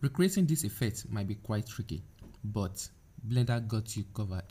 Recreating this effect might be quite tricky, but Blender got you covered.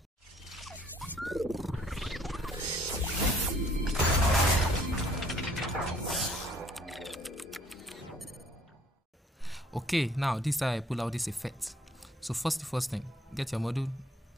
Okay, now this is how I pull out this effect. So first the first thing, get your model.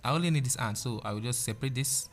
I only need this hand, so I will just separate this.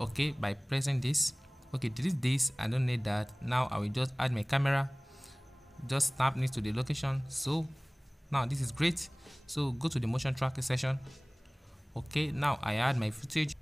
Okay, by pressing this. Okay, delete this. I don't need that. Now I will just add my camera. Just snap this to the location. So now this is great. So go to the motion tracking session. Okay, now I add my footage.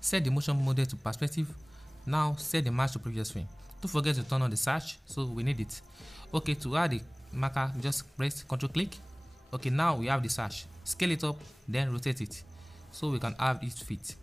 Set the motion model to perspective. Now set the match to previous frame. Don't forget to turn on the search. So we need it. Okay, to add the marker just press ctrl click okay now we have the sash scale it up then rotate it so we can have it fit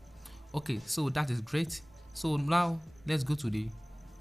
okay so that is great so now let's go to the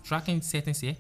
tracking settings here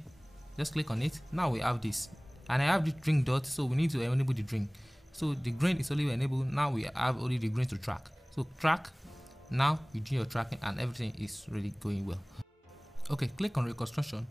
just click on it now we have this and i have the drink dot so we need to enable the drink. so the grain is only enabled now we have only the green to track so track now you do your tracking and everything is really going well okay click on reconstruction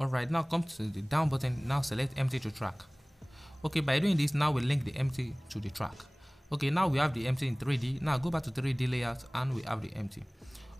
Alright, now come to the down button, now select empty to track. Okay, by doing this, now we link the empty to the track. Okay, now we have the empty in 3D. Now go back to 3D layout and we have the empty.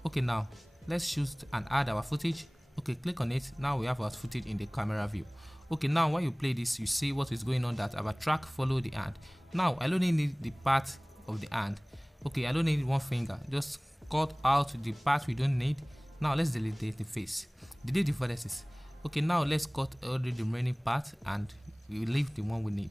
Okay, now let's choose and add our footage. Okay, click on it. Now we have our footage in the camera view. Okay, now when you play this, you see what is going on that our track follow the hand. Now I only need the part of the hand. Okay, I don't need one finger. Just cut out the part we don't need. Now let's delete the face. Delete the vertices okay now let's cut all the remaining part and we leave the one we need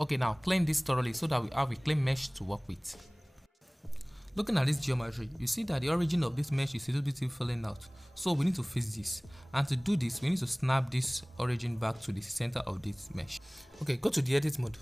okay now clean this thoroughly so that we have a clean mesh to work with looking at this geometry you see that the origin of this mesh is a little bit filling out so we need to fix this and to do this we need to snap this origin back to the center of this mesh okay go to the edit mode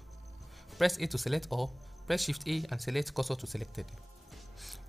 press a to select all press shift a and select cursor to selected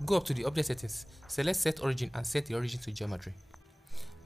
Go up to the object settings, select set origin and set the origin to geometry.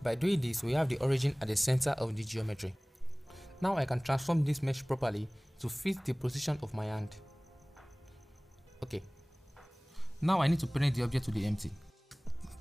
By doing this, we have the origin at the center of the geometry. Now I can transform this mesh properly to fit the position of my hand. Now I need to parent the object to the empty.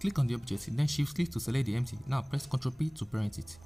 Click on the object, then shift click to select the empty. Now press Ctrl P to parent it.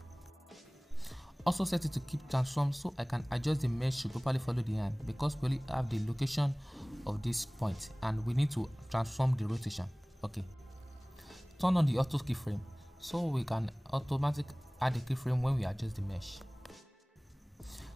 Also set it to keep transform so I can adjust the mesh to properly follow the hand because we only have the location of this point and we need to transform the rotation okay turn on the auto keyframe so we can automatic add a keyframe when we adjust the mesh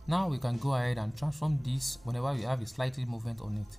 now we can go ahead and transform this whenever we have a slightly movement on it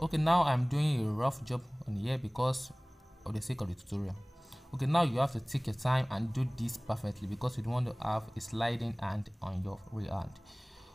okay now i'm doing a rough job on here because of the sake of the tutorial. Okay now you have to take your time and do this perfectly because you don't want to have a sliding hand on your rear hand.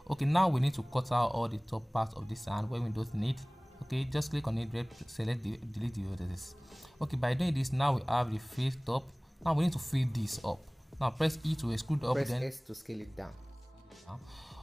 Okay now we need to cut out all the top parts of this hand when we don't need. Okay just click on it select the delete the others okay by doing this now we have the face top. Now we need to fill this up. Now press e to extrude up press then s to scale it down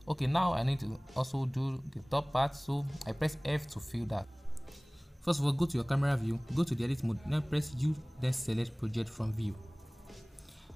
okay now i need to also do the top part so i press f to fill that. First of all go to your camera view go to the edit mode then press u then select project from view.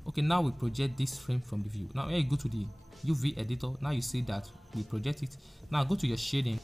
Okay now we project this frame from the view. Now when you go to the uv editor now you see that we project it. Now go to your shading.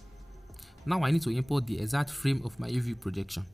Now I need to import the exact frame of my UV projection.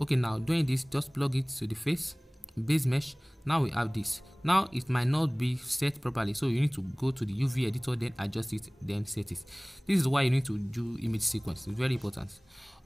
Okay, now doing this, just plug it to the face, base mesh. Now we have this. Now it might not be set properly, so you need to go to the UV editor, then adjust it, then set it. This is why you need to do image sequence. It's very important.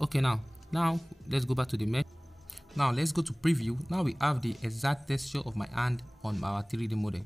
Okay, now, now let's go back to the mesh. Now let's go to preview. Now we have the exact texture of my hand on our 3D model.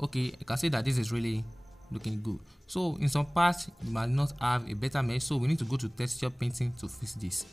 Okay, I can say that this is really looking good so in some parts you might not have a better mesh so we need to go to texture painting to fix this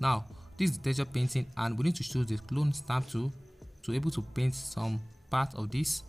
now this is texture painting and we need to choose the clone stamp tool to able to paint some part of this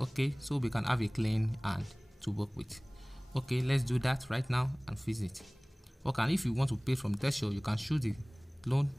okay so we can have a clean hand to work with. Okay let's do that right now and fix it. Okay and if you want to paint from texture you can choose the clone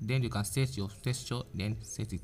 then you can set your texture then set it.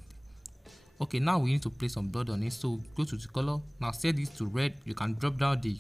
Okay now we need to place some blood on it so go to the color. Now set this to red you can drop down the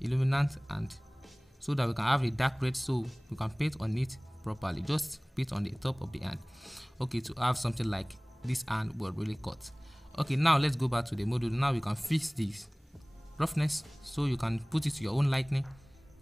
illuminant and so that we can have a dark red so we can paint on it properly. Just paint on the top of the hand. Okay to have something like this hand will really cut. Okay now let's go back to the model now we can fix this roughness so you can put it to your own lighting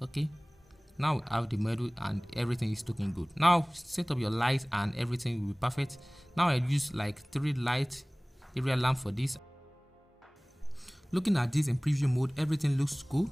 okay? Now we have the model and everything is looking good. Now set up your light and everything will be perfect. Now i use like three light area lamp for this. Looking at this in preview mode everything looks cool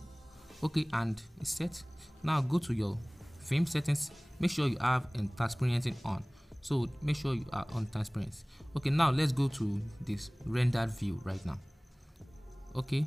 okay and it's set. Now go to your film settings. Make sure you have transparency on so make sure you are on transparency. Okay now let's go to this rendered view right now. Okay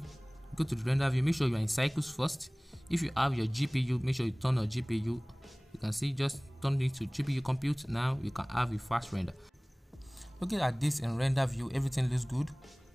go to the render view. Make sure you're in cycles first. If you have your gpu make sure you turn on gpu you can see just turn it to gpu compute. Now you can have a fast render. Looking at this in render view everything looks good.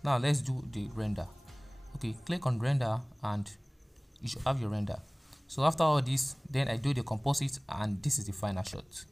Now let's do the render. Okay click on render and you should have your render. So after all this then i do the composite and this is the final shot